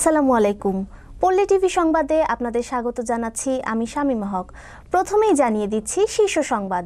আসসালামু আলাইকুম। পল্লী টিভি সংবাদে আপনাদের স্বাগত জানাচ্ছি আমি শামীমা হক। প্রথমেই জানিয়ে দিচ্ছি শীর্ষ সংবাদ।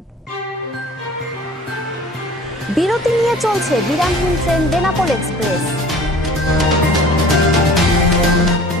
বিরতি নিয়ে চলছে বিরামহীন ট্রেন বেনাপোল এক্সপ্রেস।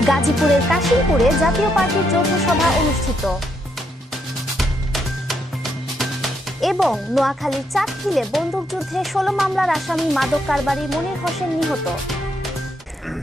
গাজীপুরের কাশিমপুরে জাতীয় পার্টির যৌথ সভা অনুষ্ঠিত। এবং নোয়াখালীর চাটখিলে বন্দুকযুদ্ধে ষোলো মামলার আসামি মাদক কারবারি মনির হোসেন নিহত।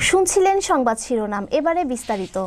শুনছিলেন সংবাদ শিরোনাম, এবারে বিস্তারিত।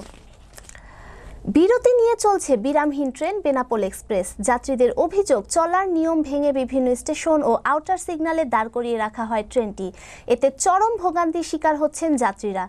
বিরতি নিয়ে চলছে বিরামহীন ট্রেন বেনাপোল এক্সপ্রেস। যাত্রীদের অভিযোগ, চলার নিয়ম ভেঙে বিভিন্ন স্টেশন ও আউটার সিগন্যালে দাঁড় করিয়ে রাখা হয় ট্রেনটি। এতে চরম ভোগান্তির শিকার হচ্ছেন যাত্রীরা।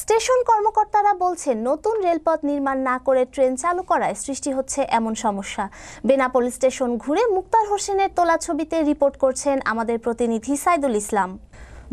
স্টেশন কর্মকর্তারা বলছেন, নতুন রেলপথ নির্মাণ না করে ট্রেন চালু করায় সৃষ্টি হচ্ছে এমন সমস্যা। বেনাপোল স্টেশন ঘুরে মুক্তার হোসেনের তোলা ছবিতে রিপোর্ট করছেন আমাদের প্রতিনিধি সাইদুল ইসলাম।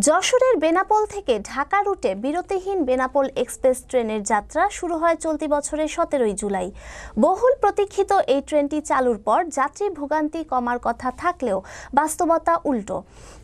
যশোরের বেনাপোল থেকে ঢাকা রুটে বিরতিহীন বেনাপোল এক্সপ্রেস ট্রেনের যাত্রা শুরু হয় চলতি বছরের সতেরোই জুলাই। বহুল প্রতীক্ষিত এই ট্রেনটি চালুর পর যাত্রী ভোগান্তি কমার কথা থাকলেও বাস্তবতা উল্টো।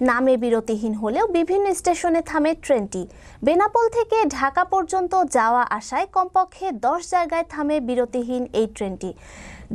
নামে বিরতিহীন হলেও বিভিন্ন স্টেশনে থামে ট্রেনটি। বেনাপোল থেকে ঢাকা পর্যন্ত যাওয়া আসায় কমপক্ষে দশ জায়গায় থামে বিরতিহীন এই ট্রেনটি।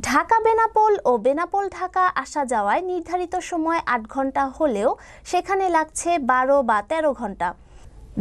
ঢাকা বেনাপোল ও বেনাপোল ঢাকা আসা যাওয়ায় নির্ধারিত সময় আট ঘণ্টা হলেও সেখানে লাগছে বারো বা তেরো ঘণ্টা।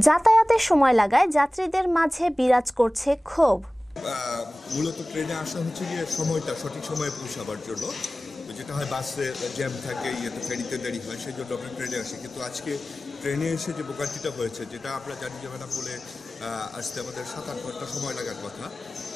যাতায়াতের সময় লাগায় যাত্রীদের মাঝে বিরাজ করছে ক্ষোভ। মূলত ট্রেনে আসা হচ্ছে সময়টা সঠিক সময়ে পৌঁছাবার জন্য। যেটা হয় বাসে জ্যাম থাকে ইয়েতে ফেরিতে দেরি হয় সেই জন্য আমরা ট্রেনে আসি। কিন্তু আজকে ট্রেনে এসে যে ভোগান্তিটা হয়েছে যেটা আমরা জানি যে বেনাপোলে আহ, আসতে আমাদের সাত আট ঘণ্টা সময় লাগার কথা।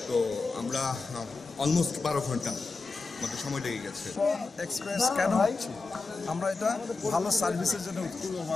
তো আমরা অলমোস্ট বারো ঘণ্টা মতো সময় লেগে গেছে। এক্সপ্রেস কেন? হচ্ছে আমরা এটা ভালো সার্ভিসের জন্য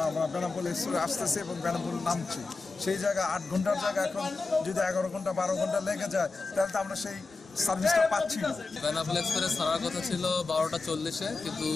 আমরা বেনাপোল এক্সপ্রেস আসতেছি এবং বেনাপোল নামছি। সেই জায়গায় আট ঘণ্টার জায়গা। এখন যদি এগারো ঘণ্টা বারো ঘণ্টা লেগে যায় তাহলে তো আমরা সেই সার্ভিসটা পাচ্ছি। না বেনাপোল এক্সপ্রেস ছাড়ার কথা ছিল বারোটা চল্লিশে কিন্তু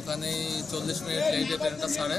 ওখানে চল্লিশ মিনিট লেটে ট্রেনটা ছাড়ে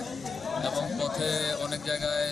এবং পথে অনেক জায়গায়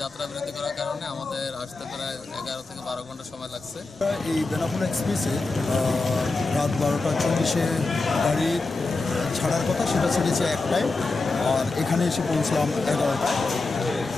যাত্রা বিরতি করার কারণে আমাদের আসতে প্রায় এগারো থেকে বারো ঘণ্টা সময় লাগছে। এই বেনাপোল এক্সপ্রেসে রাত বারোটা চল্লিশে গাড়ি ছাড়ার কথা সেটা ছেড়েছে একটায় আর এখানে এসে পৌঁছলাম এগারোটায়।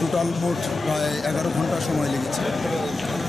টোটাল মোট প্রায় এগারো ঘণ্টা সময় লেগেছে।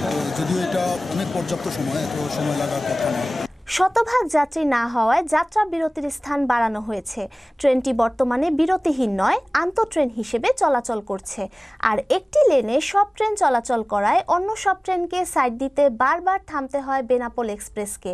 তো যদিও এটা অনেক পর্যাপ্ত সময় এত সময় লাগার কথা নয় শতভাগ যাত্রী না হওয়ায় যাত্রা বিরতির স্থান বাড়ানো হয়েছে। ট্রেনটি বর্তমানে বিরতিহীন নয় আন্তঃট্রেন হিসেবে চলাচল করছে। আর একটি লেনে সব ট্রেন চলাচল করায় অন্য সব ট্রেনকে সাইড দিতে বারবার থামতে হয় বেনাপোল এক্সপ্রেসকে।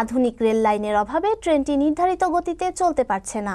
আধুনিক রেল লাইনের অভাবে ট্রেনটি নির্ধারিত গতিতে চলতে পারছে না।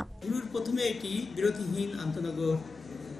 প্রথমে এটি বিরতিহীন আন্তনগর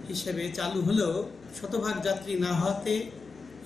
হিসেবে চালু হলেও শতভাগ যাত্রী না হওয়াতে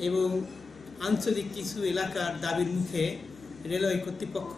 এবং আঞ্চলিক কিছু এলাকার দাবির মুখে রেলওয়ে কর্তৃপক্ষ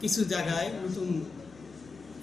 কিছু জায়গায় নতুন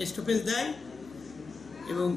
স্টপেজ দেয় এবং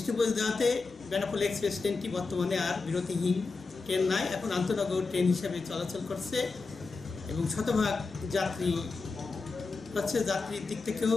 স্টপেজ দেওয়াতে বেনাপোল এক্সপ্রেস ট্রেনটি বর্তমানে আর বিরতিহীন ট্রেন নাই। এখন আন্তনগর ট্রেন হিসাবে চলাচল করছে এবং শতভাগ যাত্রী হচ্ছে যাত্রীর দিক থেকেও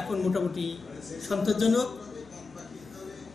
এখন মোটামুটি সন্তোষজনক।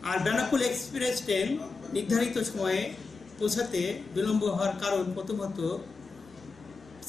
আর বেনাকুল এক্সপ্রেস ট্রেন নির্ধারিত সময়ে পৌঁছাতে বিলম্ব হওয়ার কারণ প্রথমত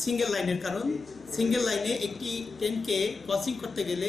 সিঙ্গেল লাইনের কারণ। সিঙ্গেল লাইনে একটি ট্রেনকে ক্রসিং করতে গেলে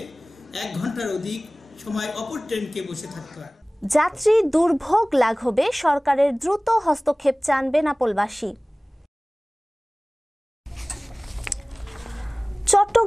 এক ঘণ্টার অধিক সময় অপর ট্রেনকে বসে থাকতে হয়। যাত্রী দুর্ভোগ লাঘবে, সরকারের দ্রুত হস্তক্ষেপ চান বেনাপোলবাসী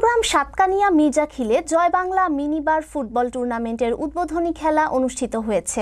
চট্টগ্রাম সাতকানিয়া মির্জাখিলে জয় বাংলা মিনিবার ফুটবল টুর্নামেন্টের উদ্বোধনী খেলা অনুষ্ঠিত হয়েছে।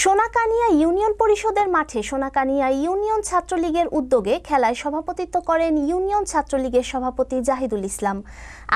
সোনাকানিয়া ইউনিয়ন পরিষদের মাঠে সোনাকানিয়া ইউনিয়ন ছাত্রলীগের উদ্যোগে খেলায় সভাপতিত্ব করেন ইউনিয়ন ছাত্রলীগের সভাপতি জাহিদুল ইসলাম।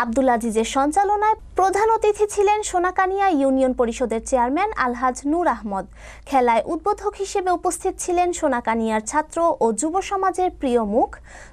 আব্দুল আজিজের সঞ্চালনায় প্রধান অতিথি ছিলেন সোনাকানিয়া ইউনিয়ন পরিষদের চেয়ারম্যান আলহাজ নূর আহমদ। খেলায় উদ্বোধক হিসেবে উপস্থিত ছিলেন সোনাকানিয়ার ছাত্র ও যুব সমাজের প্রিয় মুখ,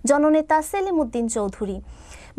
জননেতা সেলিম উদ্দিন চৌধুরী।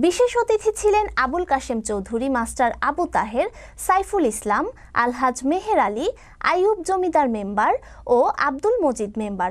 বিশেষ অতিথি ছিলেন আবুল কাশেম চৌধুরী, মাস্টার আবু তাহের, সাইফুল ইসলাম, আলহাজ মেহের আলী, আইয়ুব জমিদার মেম্বার ও আব্দুল মজিদ মেম্বার।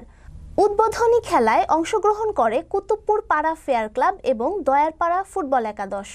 উদ্বোধনী খেলায় অংশগ্রহণ করে কুতুবপুর পাড়া ফেয়ার ক্লাব এবং দয়ারপাড়া ফুটবল একাদশ।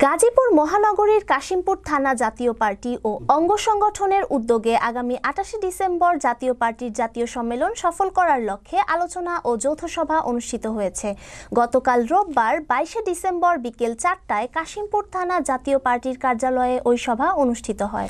গাজীপুর মহানগরীর কাশিমপুর থানা জাতীয় পার্টি ও অঙ্গ সংগঠনের উদ্যোগে আগামী আটাশে ডিসেম্বর জাতীয় পার্টির জাতীয় সম্মেলন সফল করার লক্ষ্যে আলোচনা ও যৌথ সভা অনুষ্ঠিত হয়েছে। গতকাল রোববার বাইশে ডিসেম্বর বিকেল চারটায় কাশিমপুর থানা জাতীয় পার্টির কার্যালয়ে ওই সভা অনুষ্ঠিত হয়।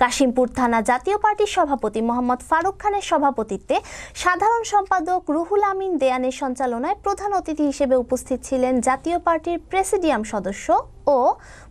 কাশিমপুর থানা জাতীয় পার্টির সভাপতি মোহাম্মদ ফারুক খানের সভাপতিত্বে সাধারণ সম্পাদক রুহুল আমিন দেয়ানের সঞ্চালনায় প্রধান অতিথি হিসেবে উপস্থিত ছিলেন জাতীয় পার্টির প্রেসিডিয়াম সদস্য ও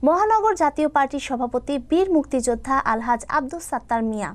মহানগর জাতীয় পার্টির সভাপতি বীর মুক্তিযোদ্ধা আলহাজ আব্দুস সাত্তার মিয়া।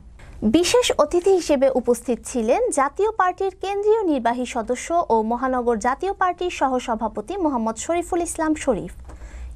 বিশেষ অতিথি হিসেবে উপস্থিত ছিলেন জাতীয় পার্টির কেন্দ্রীয় নির্বাহী সদস্য ও মহানগর জাতীয় পার্টির সহসভাপতি মোহাম্মদ শরীফুল ইসলাম শরীফ।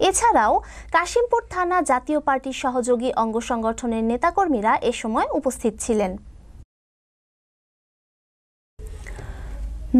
এছাড়াও কাশিমপুর থানা জাতীয় পার্টির সহযোগী অঙ্গ সংগঠনের নেতাকর্মীরা এ সময় উপস্থিত ছিলেন।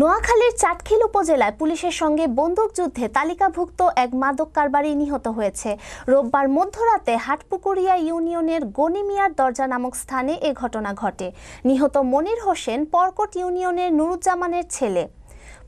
নোয়াখালীর চাটখিল উপজেলায় পুলিশের সঙ্গে বন্দুকযুদ্ধে তালিকাভুক্ত এক মাদক কারবারি নিহত হয়েছে। রোববার মধ্যরাতে হাটপুকুরিয়া ইউনিয়নের গনিমিয়ার দরজা নামক স্থানে এ ঘটনা ঘটে। নিহত মনির হোসেন পরকট ইউনিয়নের নুরুজ্জামানের ছেলে।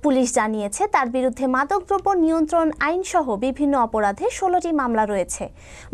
পুলিশ জানিয়েছে, তার বিরুদ্ধে মাদকদ্রব্য নিয়ন্ত্রণ আইনসহ বিভিন্ন অপরাধে ষোলোটি মামলা রয়েছে।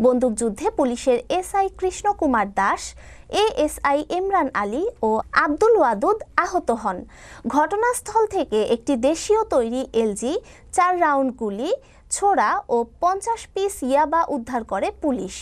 বন্দুকযুদ্ধে পুলিশের এসআই কৃষ্ণ কুমার দাস, এএসআই ইমরান আলী ও আব্দুল ওয়াদুদ আহত হন। ঘটনাস্থল থেকে একটি দেশীয় তৈরি এলজি, চার রাউন্ড গুলি, ছোড়া ও পঞ্চাশ পিস ইয়াবা উদ্ধার করে পুলিশ।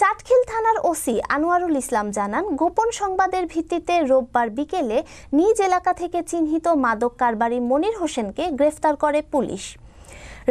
চাটখিল থানার ওসি আনোয়ারুল ইসলাম জানান, গোপন সংবাদের ভিত্তিতে রোববার বিকেলে নিজ এলাকা থেকে চিহ্নিত মাদক কারবারি মনির হোসেনকে গ্রেফতার করে পুলিশ।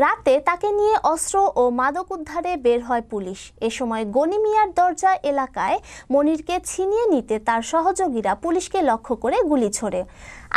রাতে তাকে নিয়ে অস্ত্র ও মাদক উদ্ধারে বের হয় পুলিশ। এ সময় গনিমিয়ার দরজা এলাকায় মনিরকে ছিনিয়ে নিতে তার সহযোগীরা পুলিশকে লক্ষ্য করে গুলি ছোড়ে।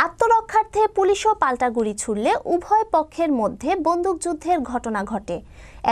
আত্মরক্ষার্থে পুলিশও পাল্টা গুলি ছুড়লে উভয় পক্ষের মধ্যে বন্দুকযুদ্ধের ঘটনা ঘটে।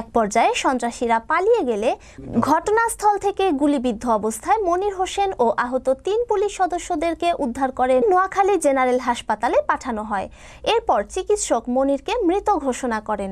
এক পর্যায়ে সন্ত্রাসীরা পালিয়ে গেলে ঘটনাস্থল থেকে গুলিবিদ্ধ অবস্থায় মনির হোসেন ও আহত তিন পুলিশ সদস্যদেরকে উদ্ধার করে নোয়াখালী জেনারেল হাসপাতালে পাঠানো হয়। এরপর চিকিৎসক মনিরকে মৃত ঘোষণা করেন।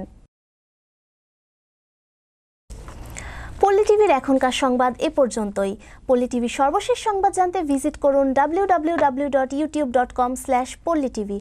পল্লী টিভির এখনকার সংবাদ এ পর্যন্তই। পল্লী টিভির সর্বশেষ সংবাদ জানতে ভিজিট করুন W W W dot YouTube dot com slash Palli TV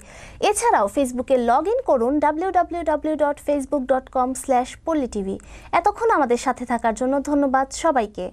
এছাড়াও ফেসবুকে লগ ইন করুন W W W dot Facebook dot com slash Palli TV এতক্ষণ আমাদের সাথে থাকার জন্য ধন্যবাদ সবাইকে।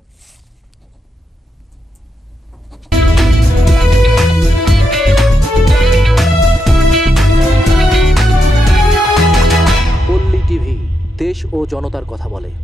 দেশ ও জনতার কথা বলে।